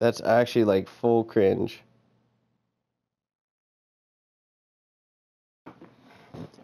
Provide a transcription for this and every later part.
That's actually like full cringe.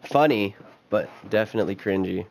Funny, but definitely cringy.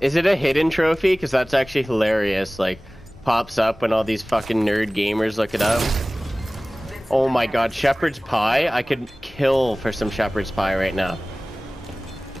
Is it a hidden trophy? Because that's actually hilarious. Like, pops up when all these fucking nerd gamers look it up. Oh my god, shepherd's pie? I could kill for some shepherd's pie right now.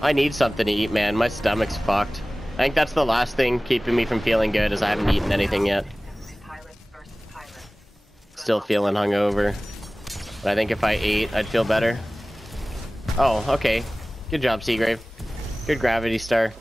I need something to eat, man. My stomach's fucked. I think that's the last thing keeping me from feeling good is I haven't eaten anything yet. Still feeling hungover. But I think if I ate, I'd feel better. Oh, okay. Good job, Seagrave. Good gravity star.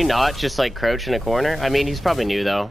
You not just like crouch in a corner? I mean, he's probably new though.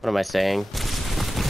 What am I saying?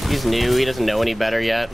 He's new, he doesn't know any better yet.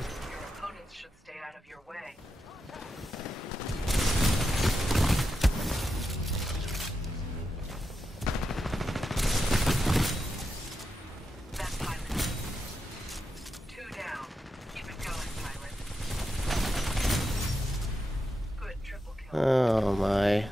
Oh my.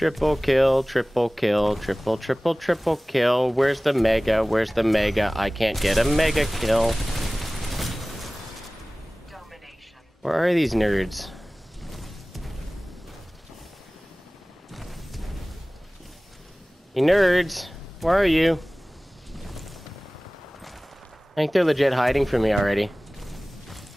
Triple kill, triple kill, triple, triple, triple kill. Where's the mega? Where's the mega? I can't get a mega kill. Domination. Where are these nerds? You nerds, where are you? I think they're legit hiding from me already.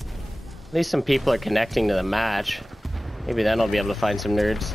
At least some people are connecting to the match. Maybe then I'll be able to find some nerds.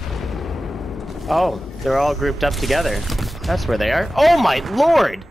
Oh, they're all grouped up together. That's where they are. Oh my lord!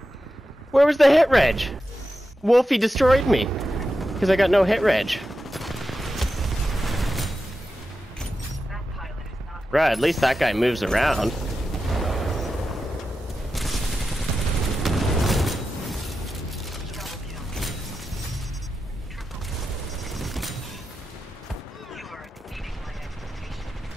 Where was the hit reg? Wolfie destroyed me. Because I got no hit reg. Right, at least that guy moves around.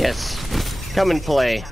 Yes. Come and play.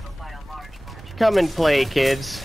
Come and play, kids.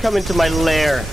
Come into my lair.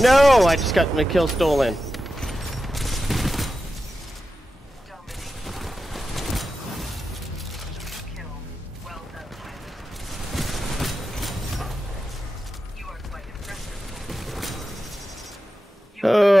No! I just got my kill stolen. Ugh.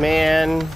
Man.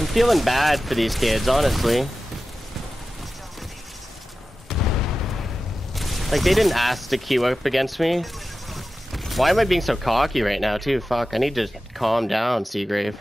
I'm feeling bad for these kids, honestly. Like, they didn't ask to queue up against me. Why am I being so cocky right now, too? Fuck, I need to calm down, Seagrave.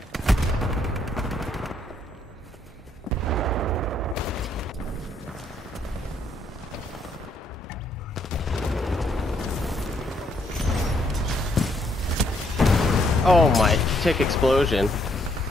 Oh my tick explosion.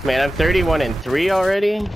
Man, I'm 31 and 3 already?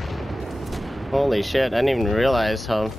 Holy shit, I didn't even realize how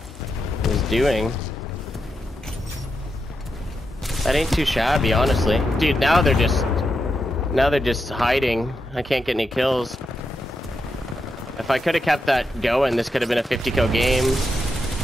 I was doing. That ain't too shabby, honestly. Dude, now they're just... Now they're just hiding. I can't get any kills. If I could have kept that going, this could have been a 50 kill game.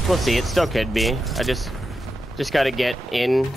We'll see, it still could be. I just... Just gotta get in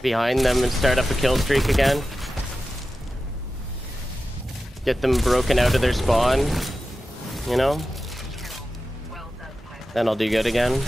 behind them and start up a kill streak again get them broken out of their spawn, you know? Then I'll do good again.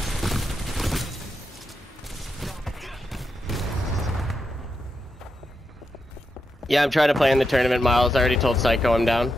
Yeah, I'm trying to play in the tournament, Miles. I already told Psycho I'm down.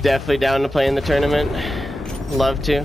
Definitely down to play in the tournament. Love to.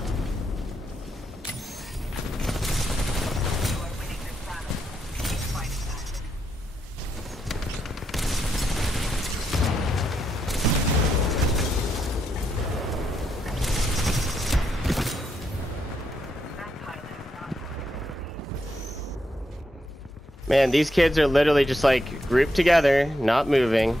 Man, these kids are literally just like grouped together, not moving.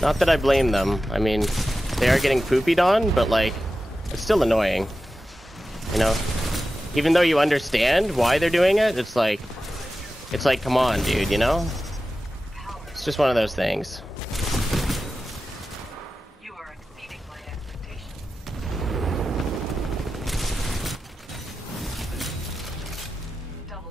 Not that I blame them. I mean, they are getting poopied on, but like, it's still annoying. You know? Even though you understand why they're doing it, it's like, it's like, come on, dude, you know? It's just one of those things.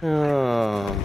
Oh.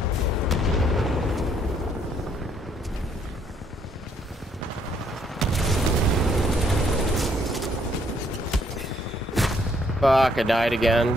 Fuck, I died again.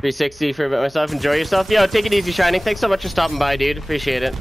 360 for bit myself. Enjoy yourself. Yo, take it easy, Shining. Thanks so much for stopping by, dude. Appreciate it.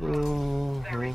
Mm-hmm.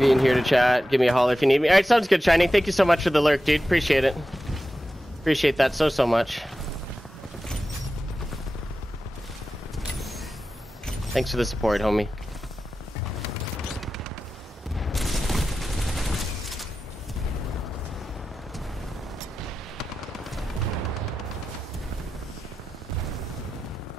being here to chat. Give me a holler if you need me. All right, sounds good, Shining. Thank you so much for the lurk, dude. Appreciate it. Appreciate that so, so much. Thanks for the support, homie.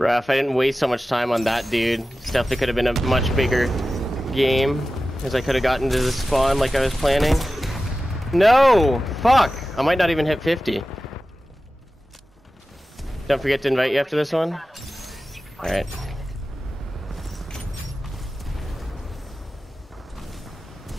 Rough. I didn't waste so much time on that dude. This definitely could have been a much bigger game. As I could have gotten to the spawn like I was planning. No! Fuck! I might not even hit 50. Don't forget to invite you after this one. Alright.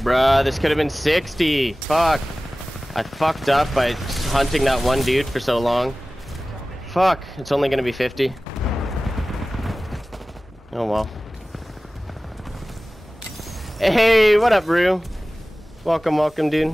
Bruh, this could have been 60. Fuck. I fucked up by hunting that one dude for so long. Fuck, it's only gonna be 50. Oh well. Hey, what up, Rue? Welcome, welcome, dude.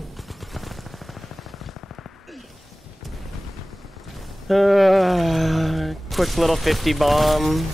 Uh, quick little 50 bomb.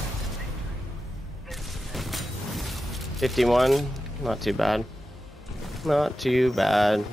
51, not too bad. Not too bad.